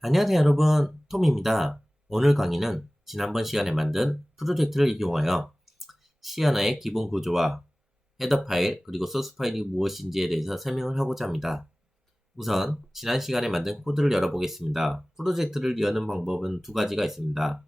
안녕하세요 여러분 톰입니다. 오늘 강의는 지난번 시간에 만든 프로젝트를 이용하여 시아나의 기본 구조와 헤더 파일 그리고 소스 파일이 무엇인지에 대해서 설명을 하고자 합니다. 우선 지난 시간에 만든 코드를 열어보겠습니다. 프로젝트를 여는 방법은 두 가지가 있습니다.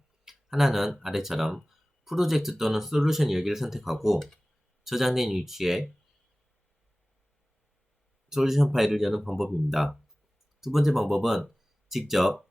하나는 아래처럼 프로젝트 또는 솔루션 열기를 선택하고 저장된 위치에 솔루션 파일을 여는 방법입니다. 두 번째 방법은 직접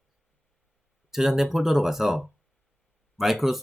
저장된 폴더로 가서 마이크로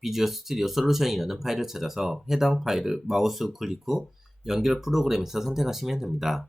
비주얼 스튜디오 솔루션이라는 파일을 찾아서 해당 파일을 마우스 클릭 후 연결 프로그램에서 선택하시면 됩니다.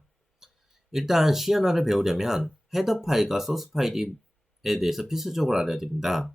일단 시연화를 배우려면 헤더 파일과 소스 파일에 대해서 필수적으로 알아야 됩니다.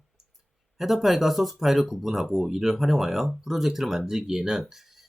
헤더 파일과 소스 파일을 구분하고 이를 활용하여 프로젝트를 만들기에는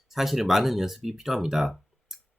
사실 많은 연습이 필요합니다.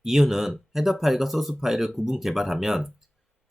이유는 헤더 파일과 소스 파일을 구분 개발하면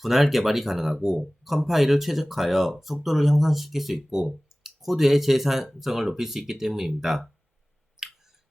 분할 개발이 가능하고 컴파일을 최적화하여 속도를 향상시킬 수 있고 코드의 재사성을 높일 수 있기 때문입니다.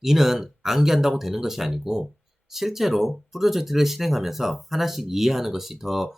이는 암기한다고 되는 것이 아니고 실제로 프로젝트를 실행하면서 하나씩 이해하는 것이 더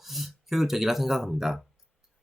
효율적이라 생각합니다.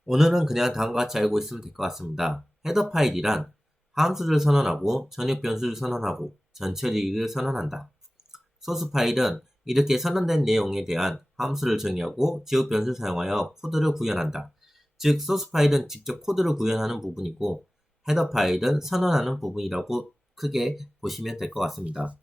오늘은 그냥 다음과 같이 알고 있으면 될 것 같습니다. 헤더 파일이란 함수를 선언하고 전역 변수를 선언하고 전체 리를 선언한다. 소스 파일은 이렇게 선언된 내용에 대한 함수를 정의하고 지역 변수를 사용하여 코드를 구현한다. 즉 소스 파일은 직접 코드를 구현하는 부분이고 헤더 파일은 선언하는 부분이라고 크게 보시면 될 것 같습니다.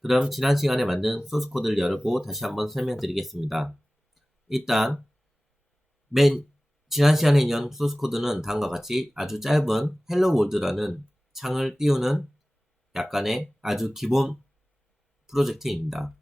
그럼 지난 시간에 만든 소스 코드를 열고 다시 한번 설명드리겠습니다. 일단 맨 지난 시간에 연 소스 코드는 다음과 같이 아주 짧은 헬로 월드라는 창을 띄우는 약간의 아주 기본 프로젝트입니다.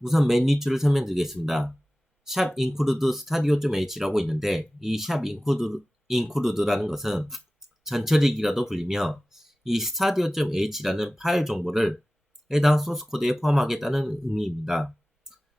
우선 맨 밑줄을 설명드리겠습니다. 샵 include stadio.h라고 있는데 이샵 include, include라는 것은 전처리기라도 불리며 이 stadio.h라는 파일 정보를 해당 소스 코드에 포함하겠다는 의미입니다.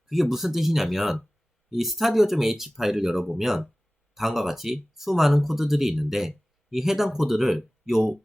그게 무슨 뜻이냐면 이 stadio.h 파일을 열어보면 다음과 같이 수많은 코드들이 있는데 이 해당 코드를 요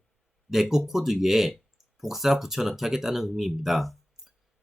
내꺼 코드 위에 복사 붙여넣기 하겠다는 의미입니다.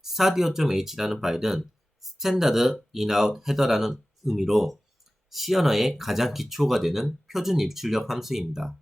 stadio.h라는 파일은 스탠다드 인아웃 헤더라는 의미로 C 언어의 가장 기초가 되는 표준 입출력 함수입니다.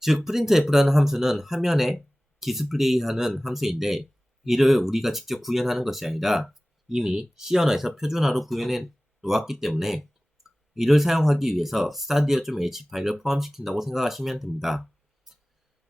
즉 printf라는 함수는 화면에 디스플레이하는 함수인데 이를 우리가 직접 구현하는 것이 아니라 이미 C 언어에서 표준화로 구현해 놓았기 때문에 이를 사용하기 위해서 stadio.h 파일을 포함시킨다고 생각하시면 됩니다.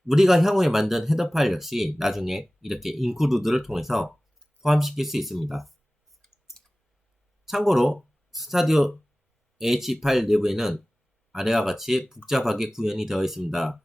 우리가 향후에 만든 헤더 파일 역시 나중에 이렇게 include를 통해서 포함시킬 수 있습니다. 참고로 스타디오 H 파일 내부에는 아래와 같이 복잡하게 구현이 되어 있습니다.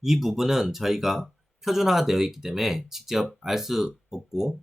이 부분은 저희가 표준화가 되어 있기 때문에 직접 알 수 없고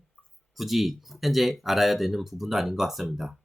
굳이 현재 알아야 되는 부분도 아닌 것 같습니다.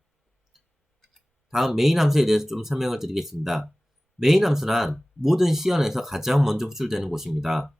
다음 메인 함수에 대해서 좀 설명을 드리겠습니다. 메인 함수란 모든 시연에서 가장 먼저 호출되는 곳입니다.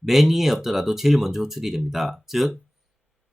맨 위에 없더라도 제일 먼저 호출이 됩니다. 즉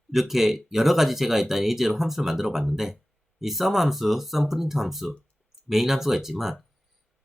이렇게 여러 가지 제가 일단 예제로 함수를 만들어 봤는데 이 sum 함수, sum print 함수, 메인 함수가 있지만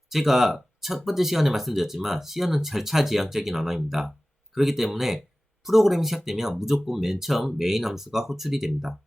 제가 첫 번째 시간에 말씀드렸지만 시연은 절차지향적인 언어입니다. 그렇기 때문에 프로그램이 시작되면 무조건 맨 처음 메인 함수가 호출이 됩니다.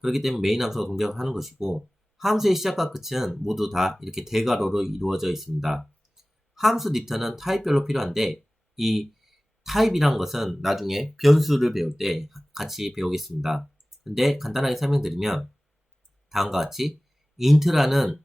그렇기 때문에 메인 함수가 동작을 하는 것이고 함수의 시작과 끝은 모두 다 이렇게 대괄호로 이루어져 있습니다. 함수 리턴은 타입별로 필요한데 이 타입이란 것은 나중에 변수를 배울 때 같이 배우겠습니다. 근데 간단하게 설명드리면 다음과 같이 int라는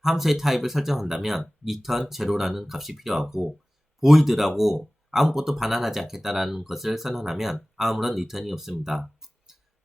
함수의 타입을 설정한다면 return 제로라는 값이 필요하고 void라고 아무것도 반환하지 않겠다라는 것을 선언하면 아무런 리턴이 없습니다.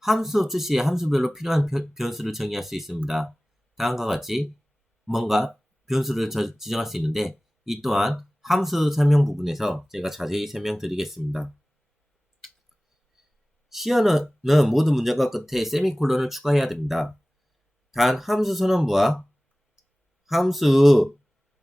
함수 출시에 함수별로 필요한 변수를 정의할 수 있습니다. 다음과 같이 뭔가 변수를 지정할 수 있는데 이 또한 함수 설명 부분에서 제가 자세히 설명드리겠습니다. 시연은 모든 문장과 끝에 세미콜론을 추가해야 됩니다. 단 함수 선언부와 함수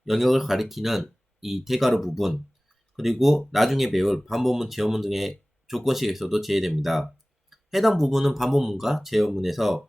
영역을 가리키는 이 대괄호 부분 그리고 나중에 배울 반복문, 제어문 등의 조건식에서도 제외됩니다. 해당 부분은 반복문과 제어문에서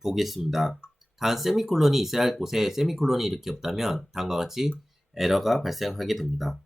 보겠습니다. 단 세미콜론이 있어야 할 곳에 세미콜론이 이렇게 없다면 다음과 같이 에러가 발생하게 됩니다.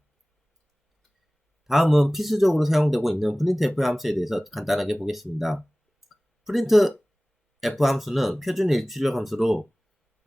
다음은 필수적으로 사용되고 있는 printf 함수에 대해서 간단하게 보겠습니다. printf 함수는 표준 일출력 함수로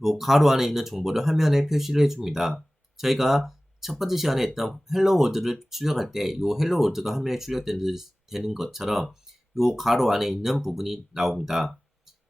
요 가로 안에 있는 정보를 화면에 표시를 해줍니다. 저희가 첫 번째 시간에 했던 헬로 월드를 출력할 때요 헬로 월드가 화면에 출력되는 것처럼 요 가로 안에 있는 부분이 나옵니다.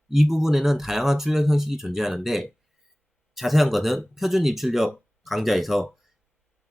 이 부분에는 다양한 출력 형식이 존재하는데 자세한 것은 표준 입출력 강좌에서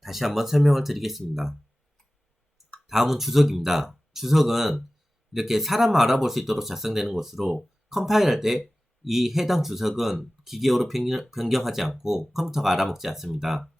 다시 한번 설명을 드리겠습니다. 다음은 주석입니다. 주석은 이렇게 사람 알아볼 수 있도록 작성되는 것으로 컴파일할 때 이 해당 주석은 기계어로 변경- 변경하지 않고 컴퓨터가 알아먹지 않습니다.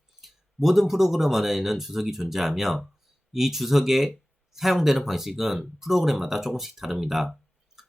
모든 프로그램 안에는 주석이 존재하며 이 주석에 사용되는 방식은 프로그램마다 조금씩 다릅니다.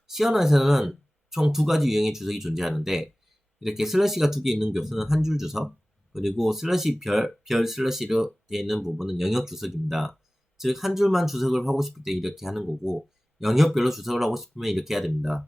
C 언어에서는 총 두 가지 유형의 주석이 존재하는데 이렇게 슬래시가 두 개 있는 교수는 한 줄 주석 그리고 슬래시 별, 별 슬래시로 되어 있는 부분은 영역 주석입니다. 즉 한 줄만 주석을 하고 싶을 때 이렇게 하는 거고 영역별로 주석을 하고 싶으면 이렇게 해야 됩니다.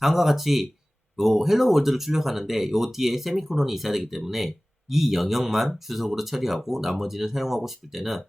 다음과 같이 요 헬로 월드를 출력하는데 요 뒤에 세미콜론이 있어야 되기 때문에 이 영역만 주석으로 처리하고 나머지는 사용하고 싶을 때는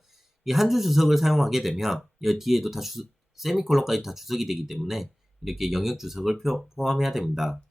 이 한 줄 주석을 사용하게 되면 이 뒤에도 다 주, 세미콜론까지 다 주석이 되기 때문에 이렇게 영역 주석을 표- 포함해야 됩니다.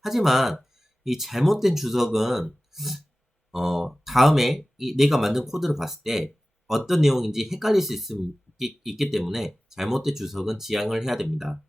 하지만 이 잘못된 주석은 어, 다음에 이 내가 만든 코드를 봤을 때 어떤 내용인지 헷갈릴 수 있음, 있, 있기 때문에 잘못된 주석은 지양을 해야 됩니다.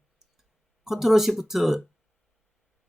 컨트롤 시프트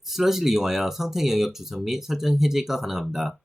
슬러시를 이용하여 선택 영역 주석 및 설정 해제가 가능합니다.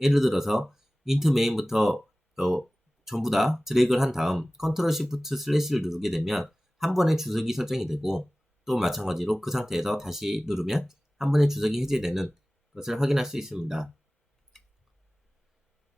예를 들어서 int main부터 어, 전부 다 드래그를 한 다음 컨트롤 시프트 슬래시를 누르게 되면 한 번에 주석이 설정이 되고 또 마찬가지로 그 상태에서 다시 누르면 한 번에 주석이 해제되는 것을 확인할 수 있습니다.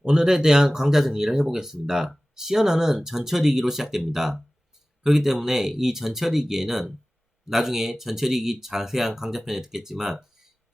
오늘에 대한 강좌 정리를 해보겠습니다. 언어는 전처리기로 시작됩니다. 그렇기 때문에 이 전처리기에는 나중에 전처리기 자세한 강좌편에 듣겠지만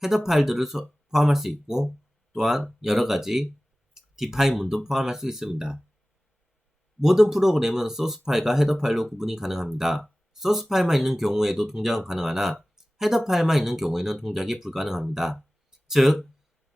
헤더 파일들을 소- 포함할 수 있고 또한 여러 가지 디파인 문도 포함할 수 있습니다. 모든 프로그램은 소스 파일과 헤더 파일로 구분이 가능합니다. 소스 파일만 있는 경우에도 동작은 가능하나 헤더 파일만 있는 경우에는 동작이 불가능합니다. 즉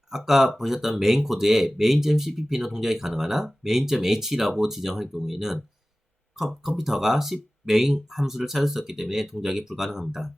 아까 보셨던 메인 코드에 main.cpp는 동작이 가능하나 main.h라고 지정할 경우에는 컴, 컴퓨터가 메인 함수를 찾을 수 없기 때문에 동작이 불가능합니다.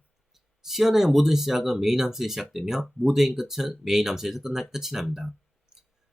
시연의 모든 시작은 메인 함수에 시작되며 모든 끝은 메인 함수에서 끝나, 끝이 납니다.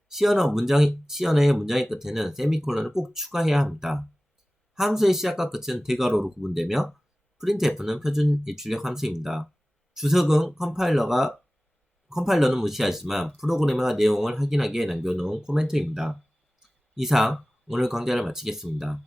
시연어 문장, 시연의 문장의 끝에는 세미콜론을 꼭 추가해야 합니다. 함수의 시작과 끝은 대괄호로 구분되며 printf는 표준 입출력 함수입니다. 주석은 컴파일러가 컴파일러는 무시하지만 프로그래머가 내용을 확인하기에 남겨놓은 코멘트입니다. 이상 오늘 강좌를 마치겠습니다.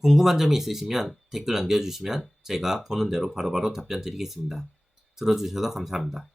궁금한 점이 있으시면 댓글 남겨주시면 제가 보는 대로 바로바로 답변 드리겠습니다. 들어주셔서 감사합니다.